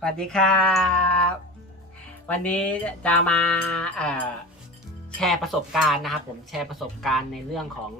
สวัสดีครับวันนี้จะมาแชร์ประสบการณ์นะครับ ผมแชร์ประสบการณ์ในเรื่องของ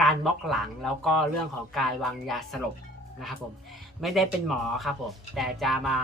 การบล็อกหลังแล้วก็เรื่องของการวางยาสลบนะครับ ผมไม่ได้เป็นหมอครับผมแต่จะมา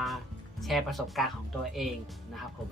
แชร์ประสบการณ์ของตัวเองนะครับผม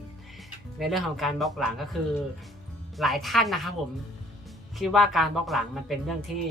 ในเรื่องของการบล็อกหลังก็คือหลายท่านนะครับ ผมคิดว่าการบล็อกหลังมันเป็นเรื่องที่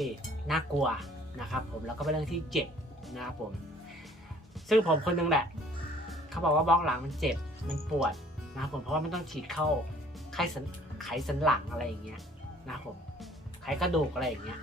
น่ากลัวนะครับ ผมแล้วก็เป็นเรื่องที่เจ็บนะครับผม ซึ่งผมคนหนึงแหละ เขาบอกว่าบล็อกหลังมันเจ็บ มันปวดนะครับผมเพราะว่ามันต้องฉีดเข้าไขสันไขสันหลังอะไรอย่างเงี้ยนะครับผมไขกระดูกอะไรอย่างเงี้ย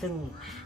ซึ่ง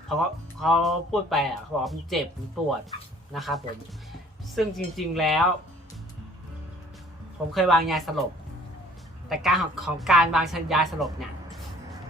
เขาก็เขาพูดไปอะเขาบอกมันเจ็บมันปวดนะครับผม ซึ่งจริง ๆแล้ว ผมเคยวางยาสลบ แต่การของของการวางฉันยาสลบเนี่ย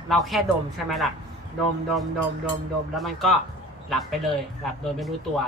เราแค่ดมใช่ไหมล่ะ ดมดมดมดมดมแล้วมันก็ หลับไปเลย หลับโดยไม่รู้ตัว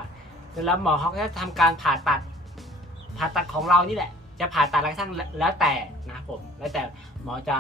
เสร็จแล้วหมอเขาก็จะทำการผ่าตัด ผ่าตัดของเรานี่แหละ จะผ่าตัดอะไรทั้งแล้วแต่นะผม แล้วแต่หมอจะ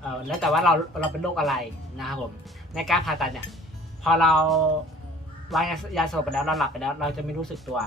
เอ่อแล้วแต่ว่าเราเราเป็นโรคอะไรนะครับผม ในการผ่าตัดเนี่ย พอเราวางยายาสลบไปแล้วเราหลับไปแล้ว เราจะไม่รู้สึกตัว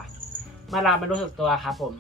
เมื่อเราไม่รู้สึกตัวครับผม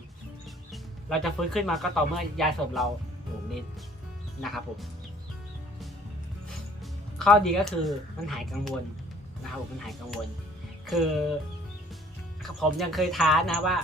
เราจะฟื้นขึ้นมาก็ต่อเมื่อยาสลบเราหมุนนิดนะครับผมข้อดีก็คือมันหายกังวล นะครับผมมันหายกังวล คือผมยังเคยท้านะว่า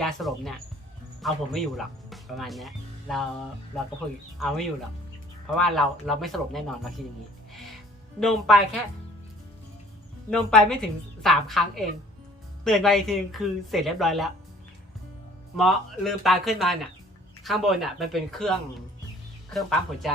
ยาสลบเนี่ย เอาผมไม่อยู่หรอกประมาณเนี้ย เราเราก็พูดเอาไม่อยู่หรอกเพราะว่าเราเราไม่สลบแน่นอนเราคิดอย่างนี้นมไปแค่นมไปไม่ถึงสามครั้งเองตื่นไปอีกทีคือเสร็จเรียบร้อยแล้วหมอลืมตาขึ้นมาเนี่ยข้างบนเนี่ยมันเป็นเครื่องเครื่องปั๊มหัวใจ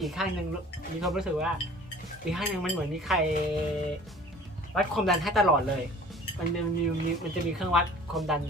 อีกข้างหนึ่งมีความรู้สึกว่า อีกข้างหนึ่งมันเหมือนมีใครวัดความดันให้ตลอดเลย มันมีมีมีมันจะมีเครื่องวัดความดัน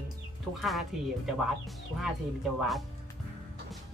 ทุกห้าทีมันจะวัด ทุกห้าทีมันจะวัด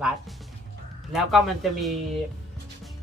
วัด แล้วก็มันจะมี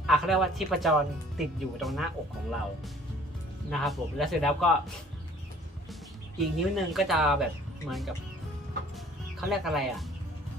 อะเขาเรียกว่าชีพจรติดอยู่ตรงหน้าอกของเรานะครับผมแล้วเสร็จแล้วก็ อีกนิ้วหนึ่งก็จะแบบเหมือนกับเขาเรียกอะไรอะ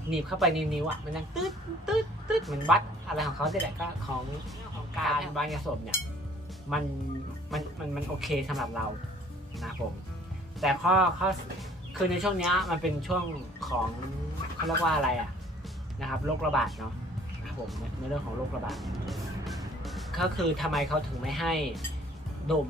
หนีบเข้าไปในนิ้วอะมันยังตืดตืดตืดเหมือนวัดอะไรของเขาที่แหละก็ของของการวางยาสลบเนี่ย มันมันมันมันโอเคสำหรับเรานะผม แต่ข้อข้อคือในช่วงเนี้ยมันเป็นช่วงของเขาเรียกว่าอะไรอะนะครับโรคระบาดเนาะนะครับผมในเรื่องของโรคระบาดก็คือทำไมเขาถึงไม่ให้ดม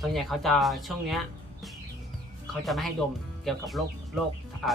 ส่วนใหญ่เขาจะช่วงเนี้ยเขาจะไม่ให้ดมเกี่ยวกับโรคโรค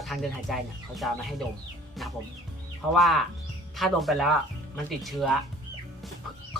ทางเดินหายใจเนี่ยเขาจะไม่ให้ดมนะครับผม เพราะว่าถ้าดมไปแล้วมันติดเชื้อ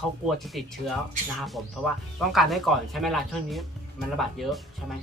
เขากลัวจะติดเชื้อนะครับผมเพราะว่าป้องกันไว้ก่อนใช่ไหมล่ะช่วงนี้มันระบาดเยอะใช่ไหม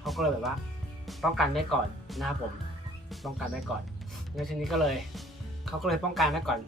เขาก็เลยแบบว่า ป้องกันไว้ก่อนนะครับผมป้องกันไว้ก่อนแล้วทีนี้ก็เลยเขาก็เลยป้องกันไว้ก่อน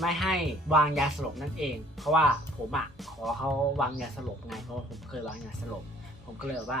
ไม่ให้วางยาสลบนั่นเอง เพราะว่าผมอะขอเขาวางยาสลบไงเพราะผมเคยวางยาสลบผมก็เลยแบบว่า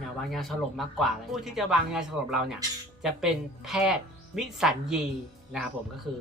อย่าวางยาสลบมากกว่าเลยผู้ที่จะวางยาสลบเราเนี่ย จะเป็นแพทย์วิสัญญีนะครับผมก็คือ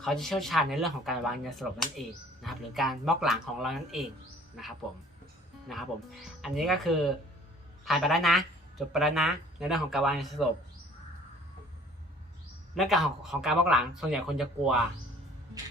เขาจะเชี่ยวชาญในเรื่องของการวางยาสลบนั่นเองนะครับ หรือการบล็อกหลังของเรานั่นเองนะครับผมนะครับผม อันนี้ก็คือผ่านไปแล้วนะจบไปแล้วนะในเรื่องของการวางยาสลบเรื่องการของของการบล็อกหลัง ส่วนใหญ่คนจะกลัว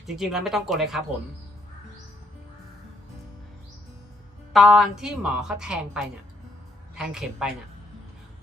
จริง ๆ แล้วไม่ต้องกลัวเลยครับผม ตอนที่หมอเขาแทงไปเนี่ย แทงเข็มไปเนี่ย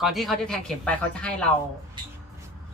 ก่อนที่เขาจะแทงเข็มไปเขาจะให้เรา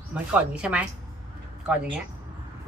เหมือนก่อนอย่างนี้ใช่ไหมก่อนอย่างเงี้ย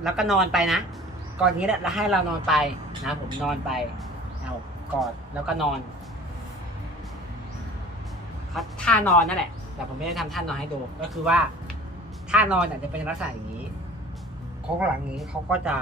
แล้วก็นอนไปนะก่อนนี้แหละแล้วให้เรานอนไปนะผมนอนไปเอากอดแล้วก็นอนครับท่านอนนั่นแหละ แต่ผมไม่ได้ทำท่านอนให้ดู ก็คือว่าท่านอนเนี่ยจะเป็นลักษณะอย่างนี้โค้งหลังนี้เขาก็จะ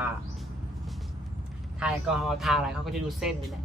ทาแอลกอฮอล์ทาอะไรเขาก็จะดูเส้นนี่แหละ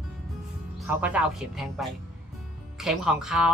เขาก็จะเอาเข็มแทงไป เข็มของเขา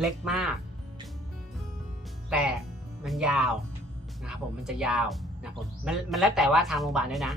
เล็กมาก แต่ มันยาวนะครับผมมันจะยาวนะครับผมมันมันแล้วแต่ว่าทางโรงพยาบาลด้วยนะ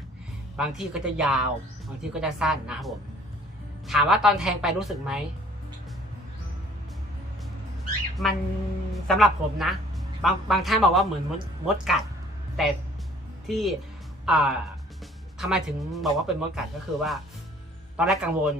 บางที่ก็จะยาว บางที่ก็จะสั้นนะครับผมถามว่าตอนแทงไปรู้สึกไหมมันสำหรับผมนะ บางบางท่านบอกว่าเหมือนมดมดกัด แต่ที่อ่าทำไมถึงบอกว่าเป็นมดกัดก็คือว่า ตอนแรกกังวล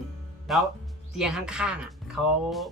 แล้วเตียงข้างๆอะเขา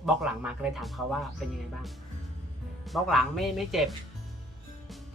บล็อกหลังมาก็เลยถามเขาว่าเป็นยังไงบ้างบล็อกหลังไม่ไม่เจ็บ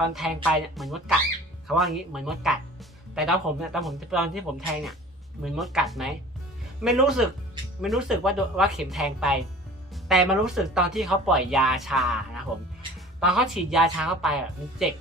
ตอนแทงไปเนี่ยเหมือนมดกัดเขาว่าอย่างนี้เหมือนมดกัด แต่ตอนผมเนี่ยตอนผมตอนที่ผมแทงเนี่ยเหมือนมดกัดไหมไม่รู้สึกไม่รู้สึกว่าโดนว่าเข็มแทงไป แต่มันรู้สึกตอนที่เขาปล่อยยาชานะครับผม ตอนเขาฉีดยาชาเข้าไปอะมันเจ็บ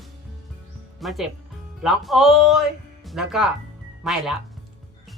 มันเจ็บร้องโอ๊ยแล้วก็ไม่แล้ว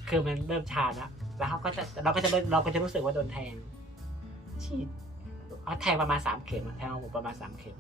คือมันเริ่มชาแล้วแล้วเขาก็จะเราก็จะเริ่มเราก็จะรู้สึกว่าโดนแทงฉีดเขาแทงประมาณสามเข็มอะแทงผมประมาณสามเข็ม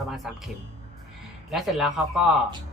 ประมาณสามเข็ม แล้วเสร็จแล้วเขาก็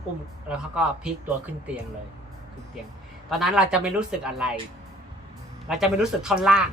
อุ้มแล้วเขาก็พลิกตัวขึ้นเตียงเลย ขึ้นเตียง ตอนนั้นเราจะไม่รู้สึกอะไร เราจะไม่รู้สึกท่อนล่าง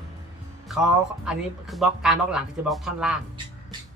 เขาอันนี้คือบล็อกการบล็อกหลังคือจะบล็อกท่อนล่าง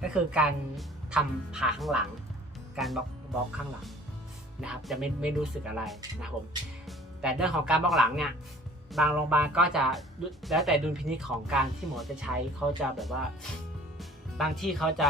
ก็คือการทำผ่าข้างหลัง การบล็อกบล็อกข้างหลังนะครับ จะไม่ไม่รู้สึกอะไรนะครับผมแต่เรื่องของการบล็อกหลังเนี่ยบางโรงพยาบาลก็จะแล้วแต่ดุลพินิจของการที่หมอจะใช้เขาจะแบบว่า บางที่เขาจะ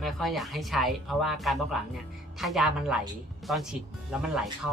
ไม่ค่อยอยากให้ใช้ เพราะว่าการบล็อกหลังเนี่ยถ้ายามันไหลตอนฉีดแล้วมันไหลเข้า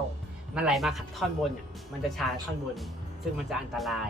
มันไหลมาท่อนบนเนี่ยมันจะชาท่อนบน ซึ่งมันจะอันตราย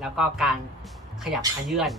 แล้วก็การขยับขยื่น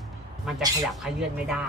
มันจะขยับขยื่นไม่ได้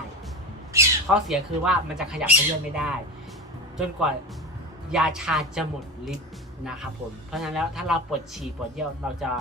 ข้อเสียคือว่ามันจะขยับขยื่นไม่ได้ จนกว่ายาชาจะหมดฤทธิ์นะครับผม เพราะฉะนั้นแล้วถ้าเราปวดฉี่ปวดเยี่ยวเราจะ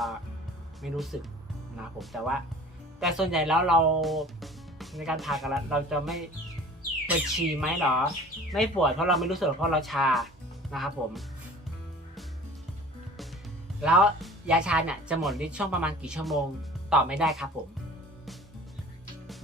ไม่รู้สึกนะครับผมแต่ว่า แต่ส่วนใหญ่แล้วเรา ในการผ่ากันแล้วเราจะไม่ปวดฉี่ไหมหรอ ไม่ปวดเพราะเราไม่รู้สึกเพราะเราชานะครับผม แล้วยาชาเนี่ยจะหมดฤทธิ์ช่วงประมาณกี่ชั่วโมงตอบไม่ได้ครับผม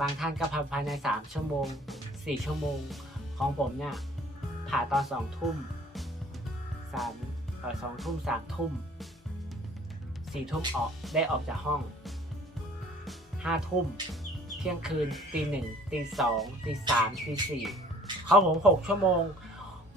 บางท่านก็ภายในสามชั่วโมงสี่ชั่วโมงของผมเนี่ยผ่าตอนสองทุ่มสามเออสองทุ่มสามทุ่มสี่ทุ่มออกได้ออกจากห้องห้าทุ่ม ที่ยงคืนตีหนึ่งตีสองตีสามตีสี่เขาผมหกชั่วโมง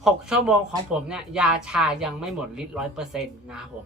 หกชั่วโมงของผมเนี่ยยาชายังไม่หมดฤทธิ์ร้อยเปอร์เซ็นต์นะครับผม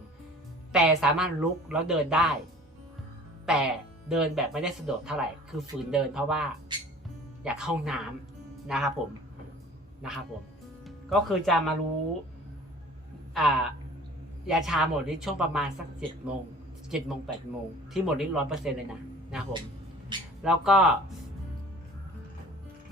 แต่สามารถลุกแล้วเดินได้ แต่เดินแบบไม่ได้สะดวกเท่าไหร่ คือฝืนเดินเพราะว่าอยากเข้าห้องน้ำนะครับผมนะครับผม ก็คือจะมารู้อ่ายาชาหมดฤทธิ์ช่วงประมาณสักเจ็ดโมงเจ็ดโมงแปดโมงที่หมดฤทธิ์ร้อยเปอร์เซ็นต์เลยนะนะครับผม แล้วก็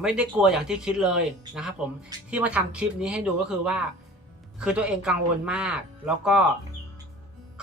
ไม่ได้กลัวอย่างที่คิดเลยนะครับผมที่มาทำคลิปนี้ให้ดูก็คือว่า คือตัวเองกังวลมาก แล้วก็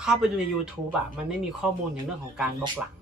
เข้าไปดูใน YouTube อะมันไม่มีข้อมูลอย่างเรื่องของการบล็อกหลัง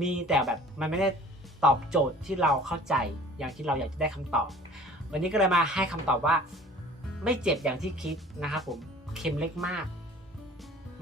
มีแต่แบบมันไม่ได้ตอบโจทย์ที่เราเข้าใจอย่างที่เราอยากจะได้คำตอบ วันนี้ก็เลยมาให้คำตอบว่า ไม่เจ็บอย่างที่คิดนะครับผมเข็มเล็กมาก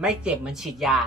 ไม่เจ็บเหมือนฉีดยา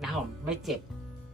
นะครับผมไม่เจ็บ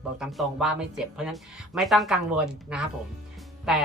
บอกตามตรงว่าไม่เจ็บ เพราะฉะนั้นไม่ต้องกังวลนะครับผม แต่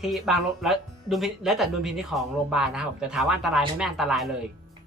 ที่บางแล้วดุลพินแล้วแต่ดุลพินิจของโรงพยาบาลนะครับผมแต่ถามว่าอันตรายไหมไม่อันตรายเลย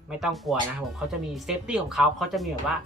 ไม่ต้องกลัวนะครับผมเขาจะมีเซฟตี้ของเขาเขาจะมีแบบว่า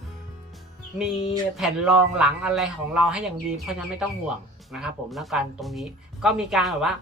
มีแผ่นรองหลังอะไรของเราให้อย่างดี เพราะฉะนั้นไม่ต้องห่วงนะครับผมแล้วการตรงนี้ก็มีการแบบว่า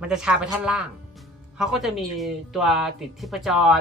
มันจะชาไปท่านล่างเขาก็จะมีตัวติดที่ประจร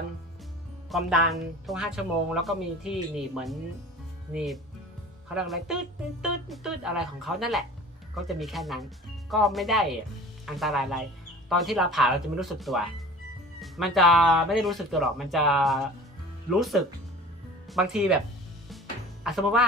ความดันทุกห้าชั่วโมง แล้วก็มีที่หนีเหมือน นีบเขาเรียกอะไรตืดตืดตืดอะไรของเขานั่นแหละ ก็จะมีแค่นั้น ก็ไม่ได้อันตรายอะไร ตอนที่เราผ่าเราจะไม่รู้สึกตัว มันจะไม่ได้รู้สึกตัวหรอก มันจะรู้สึกบางทีแบบอสมมติว่า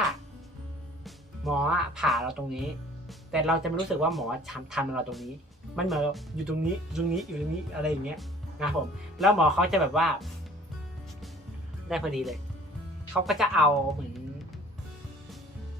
หมอผ่าเราตรงนี้ แต่เราจะไม่รู้สึกว่าหมอทำทำเราตรงนี้ มันเหมือนอยู่ตรงนี้ตรงนี้อยู่ตรงนี้อะไรอย่างเงี้ยนะผม แล้วหมอเขาจะแบบว่า ได้พอดีเลย เขาก็จะเอาเหมือน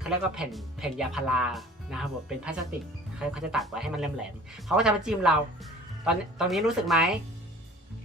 เขาเรียกว่าแผ่นแผ่นยาพารานะครับผมเป็นพลาสติกเขาเขาจะตัดไว้ให้มันแหลมๆเขาก็จะมาจิ้มเรา ตอนตอนนี้รู้สึกไหม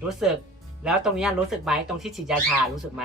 รู้สึกแล้วตรงนี้รู้สึกไหมตรงที่ฉีดยาชารู้สึกไหม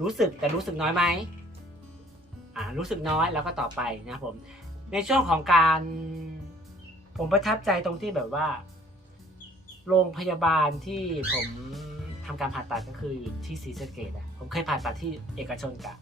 รู้สึกแต่รู้สึกน้อยไหมอ่ารู้สึกน้อยแล้วก็ต่อไปนะครับผม ในช่วงของการผมประทับใจตรงที่แบบว่า โรงพยาบาลที่ผมทำการผ่าตัดก็คืออยู่ที่ศรีสะเกดอะผมเคยผ่าตัดที่เอกชนกับ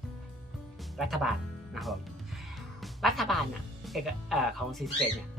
รัฐบาล นะครับ รัฐบาลอะเอกของศรีสเกดเนี่ย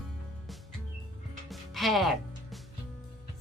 แพทย์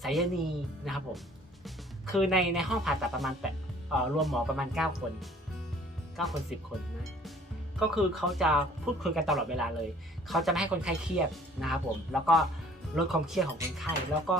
สายนีนะครับผม คือในในห้องผ่าตัดประมาณแปดรวมหมอประมาณ 9 คน 9 คน 10 คนนะ ก็คือเขาจะพูดคุยกันตลอดเวลาเลย เขาจะไม่ให้คนไข้เครียดนะครับผม แล้วก็ลดความเครียดของคนไข้ แล้วก็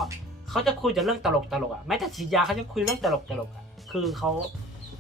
เขาจะคุยแต่เรื่องตลกตลกอะแม้แต่ฉีดยาเขาจะคุยเรื่องตลกตลกอะ คือเขา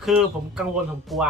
คือผมกังวลผมกลัว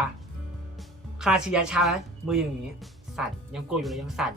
คาฉีดยาชามืออย่างนี้ สั่นยังกลัวอยู่เลยยังสั่น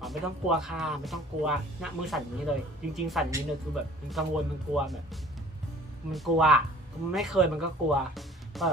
อ๋อไม่ต้องกลัวค่ะไม่ต้องกลัวนะมือสั่นอย่างนี้เลย จริง ๆ สั่นอย่างนี้เลยคือแบบมันกังวลมันกลัวแบบ มันกลัวมันไม่เคยมันก็กลัวก็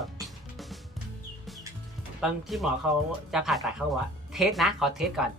ตอนที่หมอเขาจะผ่าตัดเขาบอกว่าเทสนะ ขอเทสก่อน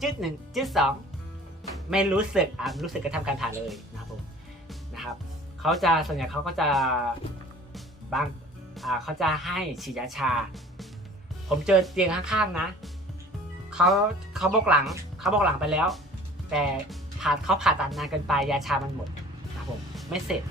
จึ๊ดหนึ่งจึ๊ดสองไม่รู้สึกอะรู้สึกก็ทำการผ่าเลยนะครับผมนะครับเขาจะส่วนใหญ่เขาก็จะบางอ่าเขาจะให้ฉีดยาชา ผมเจอเตียงข้างๆนะเขาเขาบอกหลังเขาบอกหลังไปแล้ว แต่ผ่าเขาผ่าตัดนานเกินไปยาชามันหมดนะผมไม่เสร็จ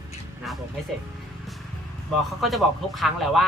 นะผมไม่เสร็จ บอกเขาก็จะบอกทุกครั้งแหละว่า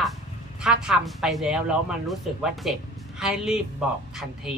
ถ้าทำไปแล้วแล้วมันรู้สึกว่าเจ็บให้รีบบอกทันที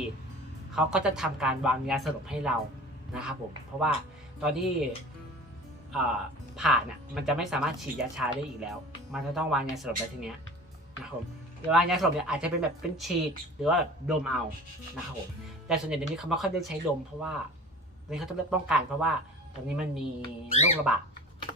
เขาก็จะทำการวางยาสลบให้เรานะครับผมเพราะว่าตอนที่ผ่าเนี่ยมันจะไม่สามารถฉีดยาชาได้อีกแล้ว มันจะต้องวางยาสลบแล้วทีเนี้ยนะครับ ผมวายาสลบเนี่ยอาจจะเป็นแบบเป็นฉีดหรือว่าแบบดมเอานะครับผมแต่ส่วนใหญ่เดี๋ยวนี้เขาไม่ค่อยได้ใช้ดม เพราะว่าเดี๋ยวนี้เขาต้องป้องกันเพราะว่าตอนนี้มันมีโรคระบาด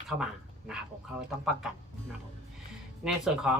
เข้ามานะครับผมเขาต้องป้องกันนะครับผมในส่วนของ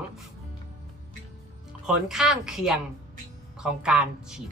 ผลข้างเคียงของการฉีด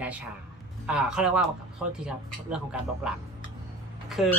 ยาชาอ่าเขาเรียกว่าโทษทีครับเรื่องของการบล็อกหลัง คือ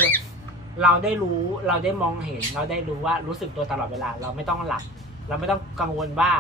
เราได้รู้เราได้มองเห็น เราได้รู้ว่ารู้สึกตัวตลอดเวลา เราไม่ต้องหลับ เราไม่ต้องกังวลว่า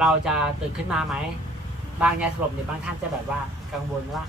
เราจะตื่นขึ้นมาไหมบางยาสลบเนี่ยบางท่านจะแบบว่ากังวลว่า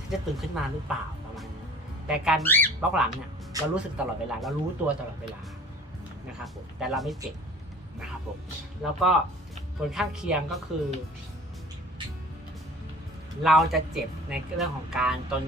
ฉันจะตื่นขึ้นมาหรือเปล่าประมาณนี้แต่การบล็อกหลังเนี่ยเรารู้สึกตลอดเวลา เรารู้ตัวตลอดเวลานะครับผมแต่เราไม่เจ็บนะครับผมแล้วก็ผลข้างเคียงก็คือ เราจะเจ็บในเรื่องของการตรง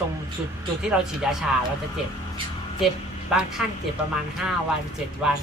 ตรงจุดจุดที่เราฉีดยาชา เราจะเจ็บ เจ็บบางท่านเจ็บประมาณห้าวันเจ็ดวัน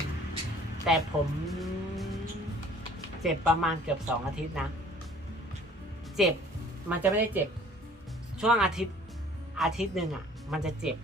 แต่ผมเจ็บประมาณเกือบสองอาทิตย์นะ เจ็บมันจะไม่ได้เจ็บ ช่วงอาทิตย์อาทิตย์หนึ่งอะ มันจะเจ็บ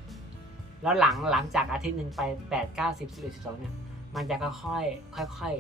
แล้วหลังหลังจากอาทิตย์หนึ่งไปแปดเก้าสิบสิบเอ็ดสิบสองเนี่ยมันจะค่อยๆค่อย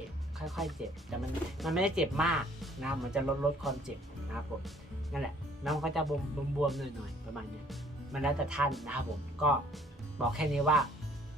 ๆค่อยๆเจ็บ แต่มันมันไม่ได้เจ็บมากนะครับมันจะลดลดความเจ็บนะครับผมนั่นแหละแล้วมันก็จะบวมบวมๆหน่อยๆประมาณเนี้ยมันแล้วแต่ท่านนะครับผมก็บอกแค่นี้ว่า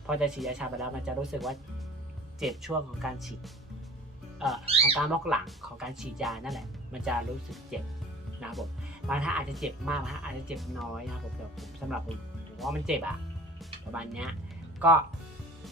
พอจะฉีดยาชาไปแล้วมันจะรู้สึกว่า เจ็บช่วงของการฉีดเอ่อของการบล็อกหลังของการฉีดยานั่นแหละ มันจะรู้สึกเจ็บนะครับผมบางท่านอาจจะเจ็บมากบางท่านอาจจะเจ็บน้อยนะครับผมแต่ผมสำหรับผมผมว่ามันเจ็บอะประมาณเนี้ยก็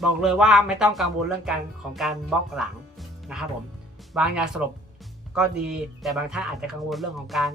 บอกเลยว่าไม่ต้องกังวลเรื่องการของการบล็อกหลังนะครับผมบางยาสลบก็ดีแต่บางท่านอาจจะกังวลเรื่องของการ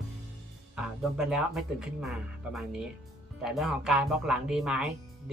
โดนไปแล้วไม่ตื่นขึ้นมาประมาณนี้ แต่เรื่องของการบล็อกหลังดีไหม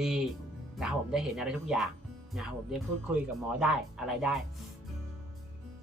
ดีนะครับผมได้เห็นอะไรทุกอย่าง นะครับผมได้พูดคุยกับหมอได้อะไรได้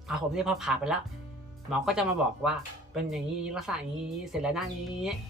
อะผมนี่พอผ่าไปแล้ว หมอก็จะมาบอกว่าเป็นอย่างนี้ลักษณะอย่างนี้เสร็จแล้วหน้านี้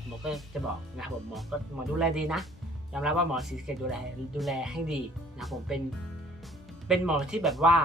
หมอก็จะบอกนะครับผมหมอก็หมอดูแลดีนะยอมรับว่าหมอสีสเกตดูแลดูแลให้ดีนะผมเป็นเป็นหมอที่แบบว่า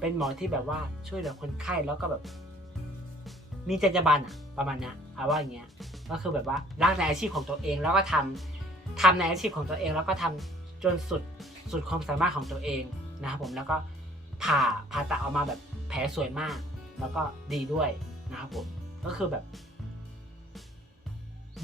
เป็นหมอที่แบบว่าช่วยเหลือคนไข้แล้วก็แบบ มีจรรยาบรรณอะประมาณนี้เอาว่าอย่างเงี้ยก็คือแบบว่ารักในอาชีพของตัวเองแล้วก็ทำทำในอาชีพของตัวเองแล้วก็ทำ จนสุดสุดความสามารถของตัวเองนะครับผมแล้วก็ผ่าผ่าตัดออกมาแบบแผลสวยมาก แล้วก็ดีด้วยนะครับผมก็คือแบบ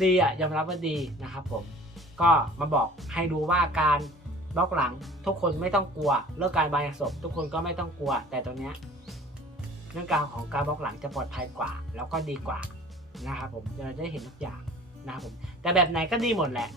ดีอะยอมรับว่าดีนะครับผมก็มาบอกให้รู้ว่าการบล็อกหลังทุกคนไม่ต้องกลัวเรื่องการบายาศพทุกคนก็ไม่ต้องกลัว แต่ตรงเนี้ยเรื่องการของการบล็อกหลังจะปลอดภัยกว่า แล้วก็ดีกว่านะครับผมเราได้เห็นทุกอย่างนะครับผมแต่แบบไหนก็ดีหมดแหละ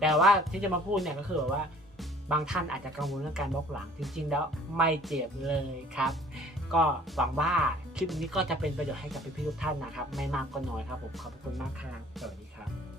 แต่ว่าที่จะมาพูดเนี่ยก็คือแบบว่า บางท่านอาจจะกังวลเรื่องการบล็อกหลัง จริง ๆ แล้วไม่เจ็บเลยครับ ก็หวังว่าคลิปนี้ก็จะเป็นประโยชน์ให้กับพี่ๆทุกท่านนะครับ ไม่มากก็น้อยครับผมขอบคุณมากครับสวัสดีครับ